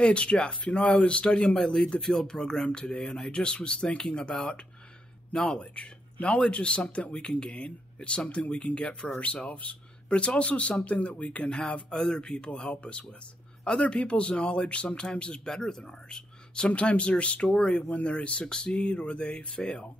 Hey, it's Jeff. You know, I was studying my Lead the Field program today, and I just was thinking about knowledge. Knowledge is something we can gain, it's something we can get for ourselves, but it's also something that we can have other people help us with. Other people's knowledge sometimes is better than ours. Sometimes their story, when they succeed or they fail,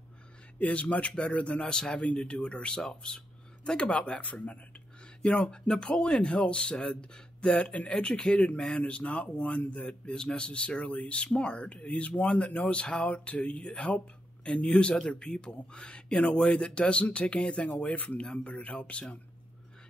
is much better than us having to do it ourselves. Think about that for a minute. You know, Napoleon Hill said that an educated man is not one that is necessarily smart. He's one that knows how to help and use other people in a way that doesn't take anything away from them, but it helps him.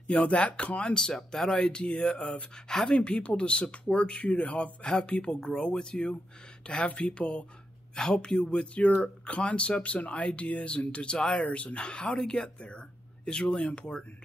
You know, that concept, that idea of having people to support you, to have, have people grow with you, to have people help you with your concepts and ideas and desires and how to get there is really important.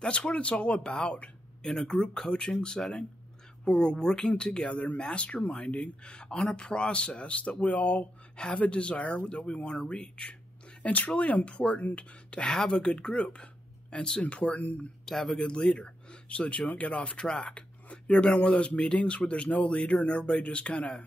That's what it's all about in a group coaching setting where we're working together, masterminding on a process that we all have a desire that we want to reach. And it's really important to have a good group, and it's important to have a good leader so that you don't get off track. You ever been in one of those meetings where there's no leader and everybody just kind of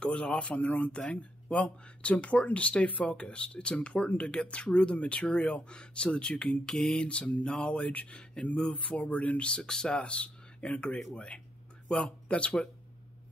goes off on their own thing? Well, it's important to stay focused. It's important to get through the material so that you can gain some knowledge and move forward into success in a great way. Well, that's what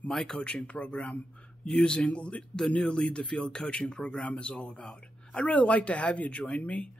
my coaching program using the new Lead the Field coaching program is all about. I'd really like to have you join me.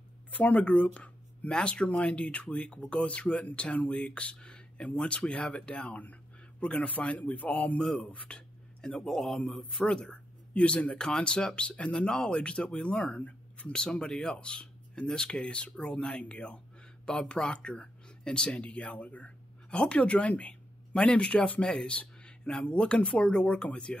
Form a group, mastermind each week. We'll go through it in 10 weeks. And once we have it down, we're going to find that we've all moved and that we'll all move further using the concepts and the knowledge that we learn from somebody else, in this case, Earl Nightingale, Bob Proctor, and Sandy Gallagher. I hope you'll join me. My name is Jeff Mays, and I'm looking forward to working with you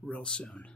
real soon.